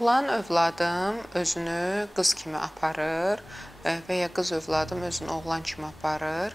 oğlan övladım özünü qız kimi aparır və ya qız övladım özünü oğlan kimi aparır.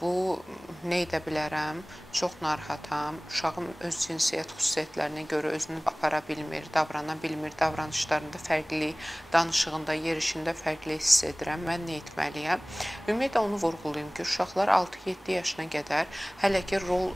Bu nə edə bilərəm? Çox narahatam. Uşağım öz cinsiyyət xüsusiyyətlərinə görə özünü apara bilmir, davrana bilmir, davranışlarında fərqlilik, danışığında, yerişində fərqlilik hiss edirəm. Mən nə etməliyəm? Ümumiyyətlə onu vurğulayım ki, uşaqlar 6-7 yaşına qədər hələ ki rol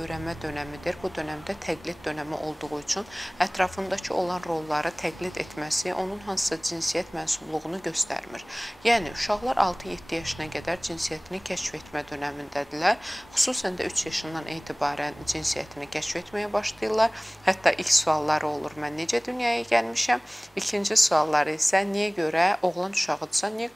öyrənmə dönəmidir. Bu dönəmdə təqlid dönəmi olduğu üçün ətrafındakı olan rolları təqlid etməsi onun hansısa cinsiyyət mənsubluğunu göstərmir. Yəni uşaqlar 6-7 yaşına qədər cinsiyyətini kəşf etmə dönəmindədirlər. Xüsusən də 3 yaşından etibarən cinsiyyətini kəşf etməyə başlayırlar. Hətta ilk sualları olur: Mən necə dünyaya gəlmişəm? İkinci sualları isə niyə görə oğlan uşağıdırsa, niyə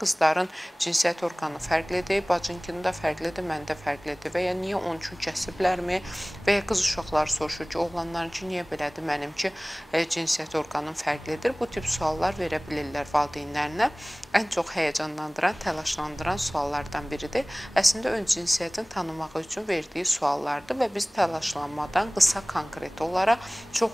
qızların cinsiyyət orqanı fərqlidir, bacınkında fərqlidir, məndə fərqlidir və ya niyə onun üçün kəsiblərmi? Və ya qız uşaqları soruşur ki, oğlanlarınki niyə belədir, mənimki cinsiyyət orqanım fərqlidir? Bu tip suallar verə bilirlər valideynlərinə. Ən çox həyəcanlandıran, təlaşlandıran suallardan biridir. Əslində ön cinsiyyətin tanımağı üçün verdiyi suallardır və biz təlaşlanmadan, qısa konkret olaraq, çox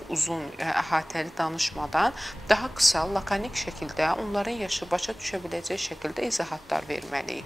uzun əhatəli danışmadan, daha qısa, lakonik şəkildə onların yaşı başa düşə biləcək şəkildə izahatlar verməliyik.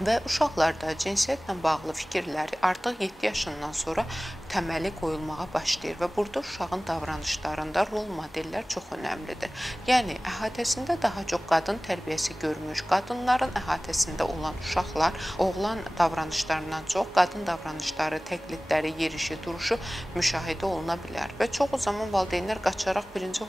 Və uşaqlarda cinsiyyətlə bağlı fikirləri artıq 7 yaşından sonra təməli qoyulmağa başlayır və burada uşağın davranışlarında rol modellər çox önəmlidir. Yəni əhatəsində daha çox qadın tərbiyəsi görmüş, qadınların əhatəsində olan uşaqlar oğlan davranışlarından çox qadın davranışları, təqlidləri, yerişi, duruşu müşahidə oluna bilər və çox zaman valideynlər qaçaraq birinci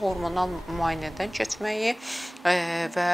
hormonal müayinədən keçməyi və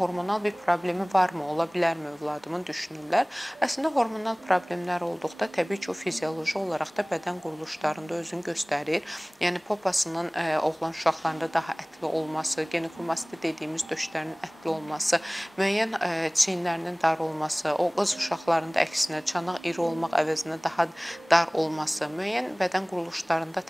hormonal bir problemi varmı, ola bilərmi övladımın düşünürlər. Əslində hormonal problemlər olduqda təbii ki, o fizioloji olaraq da bədən quruluşlarında özünü göstərir. Yəni popasının oğlan uşaqlarında daha ətli olması, ginekomasti dediyimiz döşlərinin ətli olması, müəyyən çiyinlərinin dar olması, o qız uşaqlarında əksinə çanaq iri olmaq əvəzinə daha dar olması, müəyyən bədən quruluşlarında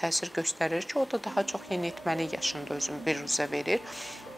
təsir göstərir ki, o da daha çox yeniyetməlik yaşında özünü biruzə verir.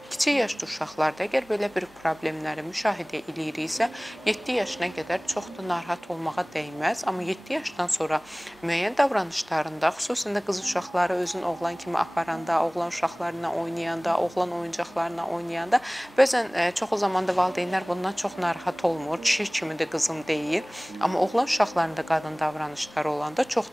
Kiçik yaşlı uşaqlarda əgər belə bir problemləri müşahidə eləyiriksə, 7 yaşına qədər çox da narahat olmağa dəyməz, amma 7 yaşdan sonra müəyyən davranışlarında, xüsusən də qız uşaqları özünü oğlan kimi aparanda, oğlan uşaqlarla oynayanda, oğlan oyuncaqlarla oynayanda, bəzən çox zamanda valideynlər bundan çox narahat olmur. Kişi kimi də qızım deyir, amma oğlan uşaqlarında qadın davranışları olanda çox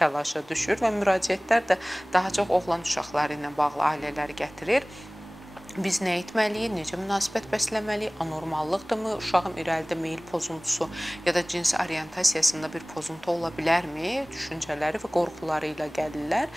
təlaşa düşür və müraciətlər də daha çox oğlan uşaqları ilə bağlı ailələr gətirir. Biz nə etməliyik, necə münasibət bəsləməliyik, anormallıqdırmı, uşağın irəlidə meyil pozuntusu ya da cinsi orientasiyasında bir pozuntu ola bilərmi, düşüncələri və qorxuları ilə gəlirlər.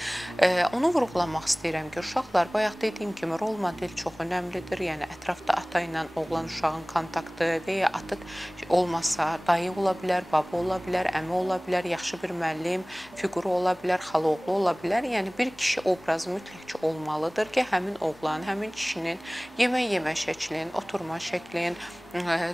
Onu vurğulamaq istəyirəm ki, uşaqlar bayaq dediyim kimi rol model çox önəmlidir. Yəni ətrafda ata ilə oğlan uşağın kontaktı və ya atı olmasa, dayı ola bilər, baba ola bilər, əmi ola bilər, yaxşı bir müəllim fiquru ola bilər, xalaoğlu ola bilər. Yəni bir kişi obrazı mütləq ki olmalıdır ki, həmin oğlan, həmin kişinin şəklinin, yemək yemə şəklinin, oturma şəklinin,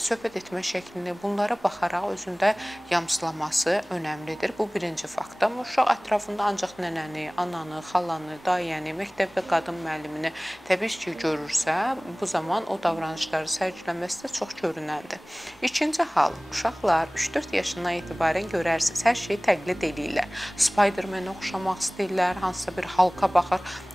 söhbət etmə şəklini bunlara baxaraq özündə yamsılaması önəmlidir. Bu birinci faktor. Amma uşaq ətrafında ancaq nənəni, ananı, xalanı, dayəni, məktəbdə qadın müəllimini təbii ki, görürsə, bu zaman o davranışları sərgiləməsi də çox görünəndir. İkinci hal, uşaqlar 3-4 yaşından etibarən görərsiniz, hər şeyi təqlid edirlər. Spider-Man-ə oxşamaq istəyirlər, hansısa bir halka baxır,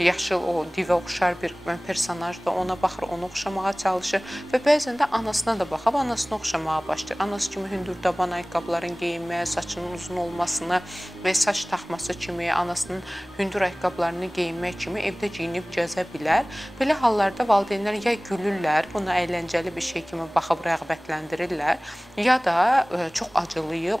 yaşıl o divə oxşar bir personaj da ona baxır, onu oxşamağa çalışır və bəzən də anasına da baxıb anasına oxşamağa başlayır. Anası kimi hündürdaban ayaqqabıların geyinməyə, saçının uzun olmasını və saç taxması kimi, anasının hündür ayaqqabılarını geyinmək kimi evdə geyinib gəzə bilər. Belə hallarda valideynlər ya gülürlər, buna əyləncəli bir şey kimi baxıb rəğbətləndirirlər, ya da çox acılayıb,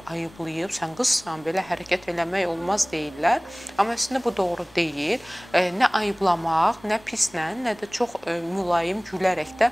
ayıblayıb, sən qızsan, belə hərəkət eləmək olmaz deyirlər. Amma əslində bu doğru deyil. Nə ayıblamaq, nə pislə, nə də çox mülayim gülərək də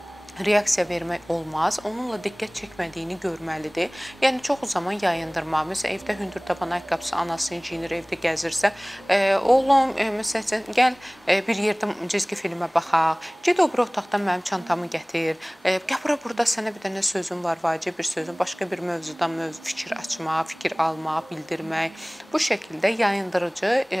reaksiya vermək olmaz. Onunla diqqət çəkmədiyini görməlidir. Yəni çox zaman yayındırma. Məsələn, evdə hündür taban ayaqqabısı anasının geyinir, evdə gəzirsə, e, oğlum, e, məsələn, gəl e, bir yerdə cizgi filmə baxaq. Get o biri otaqdan mənim çantamı gətir. E, gəl bura burada sənə bir dənə sözüm var, vacib bir sözüm, başqa bir mövzudan mövzu fikir açmaq, fikir almaq, bildirmək. Bu şəkildə yayındırıcı e,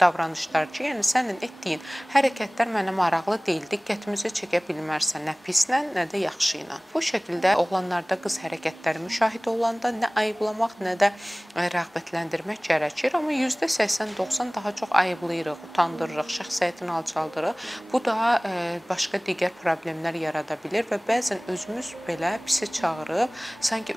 davranışlar ki, yəni sənin etdiyin hərəkətlər mənə maraqlı deyil. Diqqətimizi çəkə bilmərsən, nə pis pislə, nə də yaxşı ilə. Bu şəkildə oğlanlarda qız hərəkətləri müşahidə olanda nə ayıblamaq, nə də rəğbətləndirmək gərəkir, amma %80-90 daha çox ayıblayırıq, utandırırıq, şəxsiyyətini alçaldırıq. Bu da başqa digər problemlər yarada bilər və bəzən özümüz belə pisi çağırıb sanki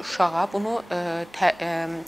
uşağa bunu tə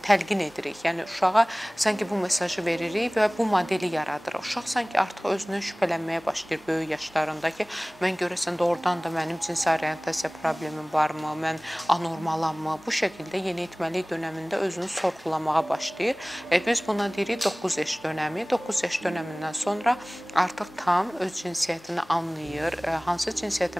təlqin edirik. Yəni uşağa sanki bu mesajı veririk və bu modeli yaradırıq. Uşaq sanki artıq özündən şübhələnməyə başlayır böyük yaşlarında ki, mən görəsən doğrudan da mənim cinsi orientasiya problemim varmı, mən anormalammı? Bu şəkildə yeniyetməlik dövründə özünü sorğulamağa başlayır. E, biz buna deyirik 9 yaş dönəmi. 9 yaş dönəmindən sonra artıq tam öz cinsiyyətini anlayır, e, hansı cinsiyyətə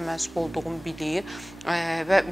mənsub olduğunu bilir e, və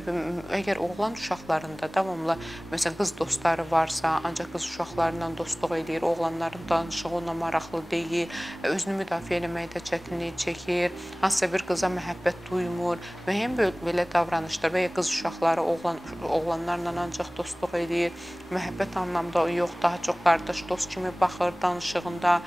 əgər oğlan uşaqlarında davamlı məsələn qız dostları varsa, ancaq qız uşaqlarla dostluq eləyir, oğlanların danışığı ona maraqlı deyil, özünü müdafiə etməkdə çətinlik çəkir, hansısa bir qıza məhəbbət duymur, müəyyən belə davranışlar və ya qız uşaqları oğlan oğlanlarla ancaq dostluq eləyir, məhəbbət anlamda yox, daha çox qardaş, dost kimi baxır danışığında,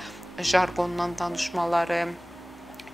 jargondan danışmaları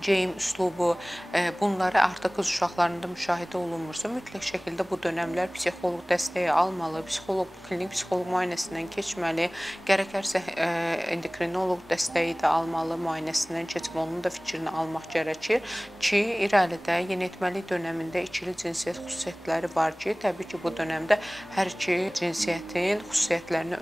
geyim üslubu, e, bunları artıq qız uşaqlarında müşahidə olunmursa, mütləq şəkildə bu dönəmlər psixoloq dəstəyi almalı, psixoloq klinik psixoloq müayinəsindən keçməli, gərəkərsə e, endokrinoloq dəstəyi də almalı, müayinəsindən keçib onun da fikrini almaq gərəkir ki, irəlidə yeniyetməlik dönəmində ikili cinsiyyət xüsusiyyətləri var ki, təbii ki, bu dönəmdə hər iki cinsiyyətin xüsusiyyətlərini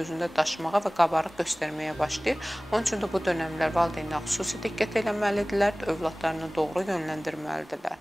özündə daşımağa və qabarıq göstərməyə başlayır. Onun üçün də bu dönəmlər valideynlər xüsusi diqqət eləməlidirlər övladlarını doğru yönləndirməlidirlər.